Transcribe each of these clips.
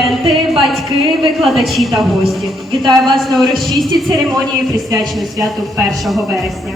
Студенти, батьки, викладачі та гості, вітаю вас на урочистій церемонії, присвяченої святу 1 вересня.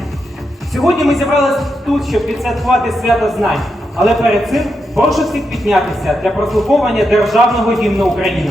Сьогодні ми зібралися тут, щоб відсвяткувати свято знань. Але перед цим прошу всіх піднятися для прослуховування державного гімну України.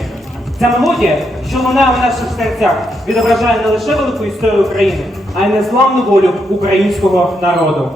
Ця мелодія, що лунає в наших серцях, відображає не лише велику історію України, а й незламну волю українського народу.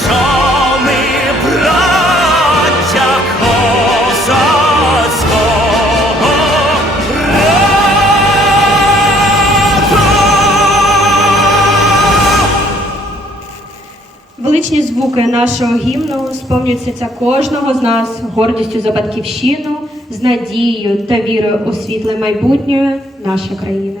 Звуки нашого гімну сповнюються кожного з нас гордістю за батьківщину, з надією та вірою у світле майбутнє нашої країни.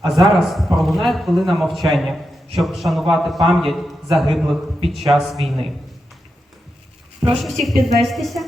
А зараз пролунає хвилина мовчання, щоб вшанувати пам'ять загиблих під час війни. Прошу всіх підвестися.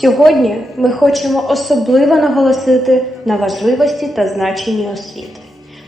Сьогодні ми хочемо особливо наголосити на важливості та значенні освіти.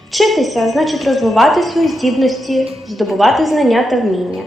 Вчитися значить розвивати свої здібності, здобувати знання та вміння,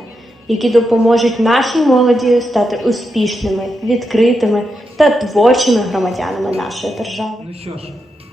які допоможуть нашій молоді стати успішними, відкритими та творчими громадянами нашої держави. Ну що ж,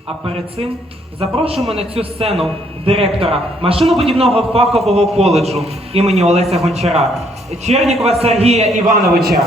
а перед цим запрошуємо на цю сцену директора машинобудівного фахового коледжу імені Олеся Гончара Чернікова Сергія Івановича.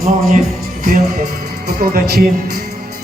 Шановні студенти, викладачі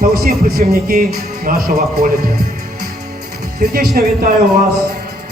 та усі працівники нашого коледжу. Сердечно вітаю вас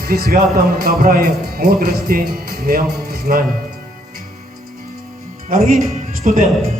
зі святом добра і мудрості Днем знань. Дорогі студенти,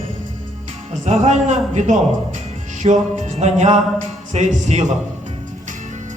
загально відомо, що знання це сила.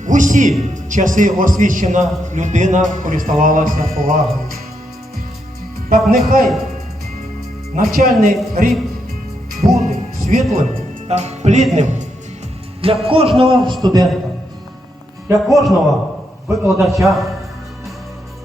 В усі часи освічена людина користувалася повагою. Так нехай навчальний рік буде світлим та плідним для кожного студента, для кожного викладача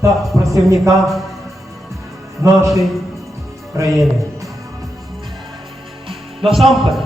та працівника нашої країни. Насамперед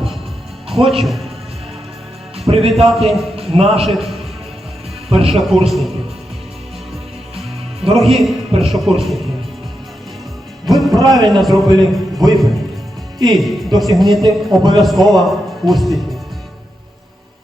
хочу привітати наших першокурсників. Дорогі першокурсники, ви правильно зробили вибір і досягнете обов'язково успіхів.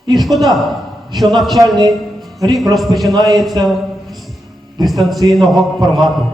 І шкода, що навчальний рік розпочинається з дистанційного формату.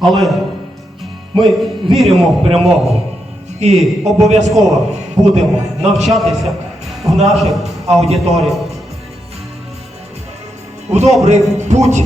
Але ми віримо в перемогу і обов'язково будемо навчатися в наших аудиторіях. В добрий путь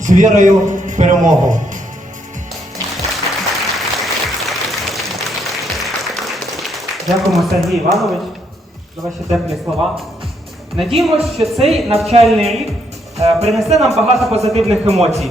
з вірою в перемогу. Дякуємо, Сергій Іванович, за ваші теплі слова. Надіємося, що цей навчальний рік е, принесе нам багато позитивних емоцій.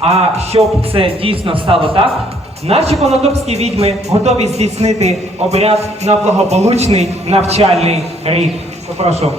А щоб це дійсно стало так, наші конотопські відьми готові здійснити обряд на благополучний навчальний рік. Попрошу.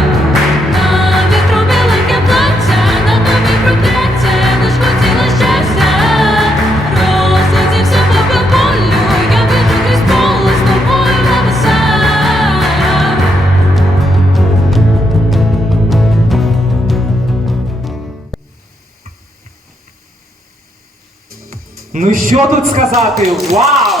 Що тут сказати? Вау!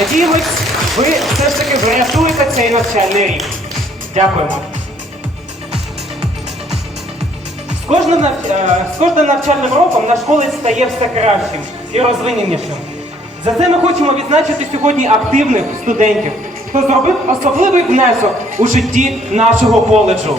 Надіємось, ви все ж таки врятуєте цей навчальний рік. Дякуємо. З кожним, нав- е, з кожним навчальним роком наш коледж стає все кращим і розвиненішим. За це ми хочемо відзначити сьогодні активних студентів, хто зробив особливий внесок у житті нашого коледжу.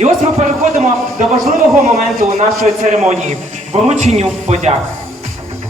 І ось ми переходимо до важливого моменту у нашої церемонії врученню подяк.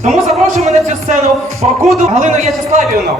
Тому запрошуємо на цю сцену Прокуду Галину Ячеславівну.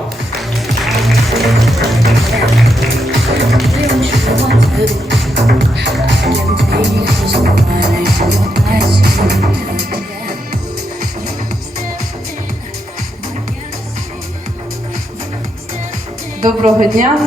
Доброго дня.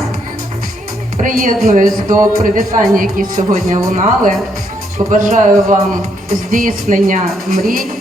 Приєднуюсь до привітань, які сьогодні лунали. Побажаю вам здійснення мрій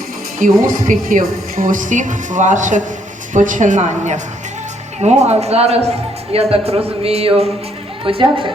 і успіхів в усіх ваших починаннях. Ну а зараз, я так розумію, подяки.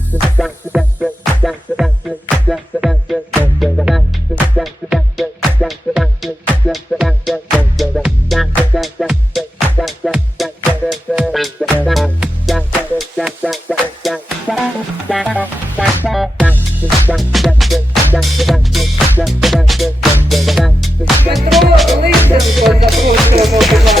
Петро Лисенко запрошуємо, до ласка.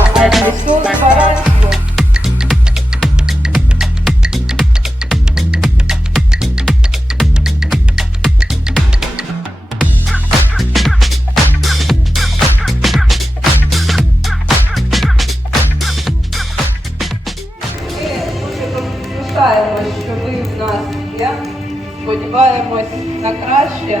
Сподіваємось на краще.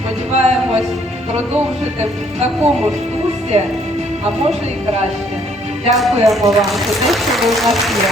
Сподіваємось продовжити в такому ж дусі, а може і краще. Дякуємо вам за те, що ви в нас є.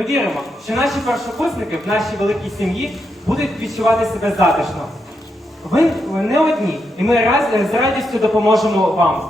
Ми віримо, що наші першокурсники в нашій великій сім'ї будуть відчувати себе затишно. Ви не одні, і ми раз, з радістю допоможемо вам.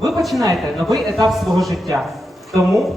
Ви починаєте новий етап свого життя, тому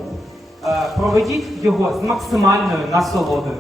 е, проведіть його з максимальною насолодою.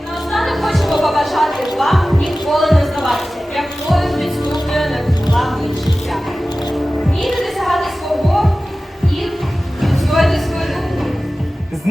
І наостанок хочемо побажати вам ніколи не здаватися,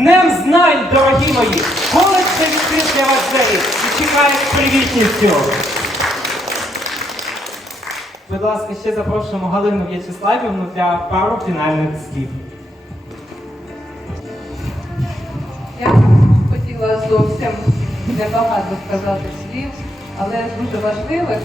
Днем знань, дорогі мої! Коледж Шекспір для вас двері і чекає з привітністю. Будь ласка, ще запрошуємо Галину В'ячеславівну для пару фінальних слів. Я хотіла зовсім небагато сказати слів, але дуже важливих.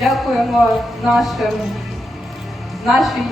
Дякуємо нашим, нашій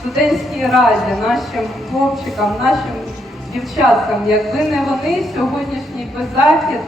студентській раді, нашим хлопчикам, нашим дівчаткам. Якби не вони, сьогоднішній би захід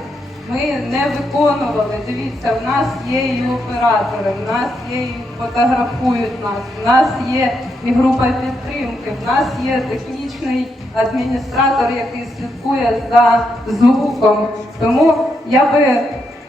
ми не виконували. Дивіться, в нас є і оператори, в нас є і фотографують нас, в нас є і група підтримки, в нас є технічний адміністратор, який слідкує за звуком. Тому я би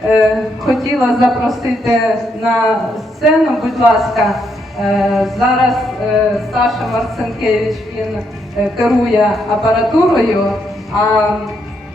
е, хотіла запросити на сцену, будь ласка. Е, Зараз е, Саша Марцинкевич він е, керує апаратурою, а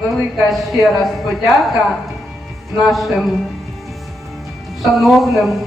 велика ще раз подяка нашим шановним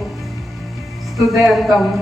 студентам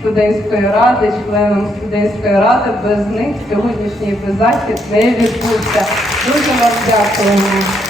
студентської ради, членам студентської ради. Без них сьогоднішній захід не відбувся. Дуже вам дякуємо.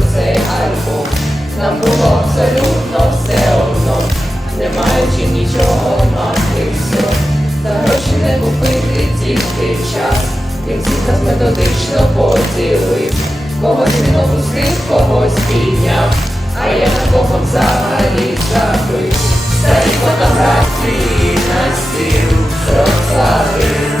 Методично поділив. Когось він опустив, когось підняв, а я на кого взагалі забив. Старі фотографії на стіл розкладив.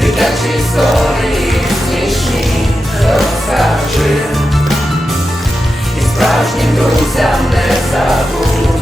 Дитячі історії смішні розкажи І справжнім друзям не забудь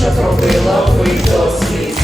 що пробила до сліз.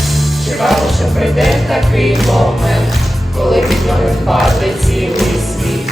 Чекало, що прийде такий момент, коли від ноги впаде цілий світ.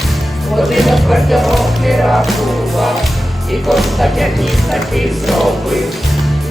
Година роки рахував, і кожен так як міг, так і зробив.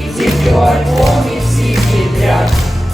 І тільки у альбомі всі підряд,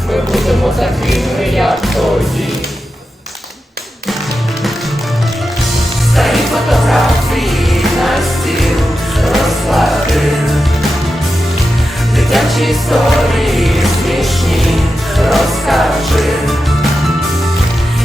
ми будемо такими, як тоді. Старі фотографії на стіл розклади Дитячі історії смішні. Розкажи.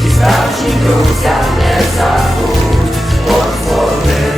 І справжнім друзям не забудь подзвони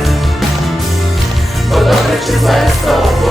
Бо добре чи зле з тобою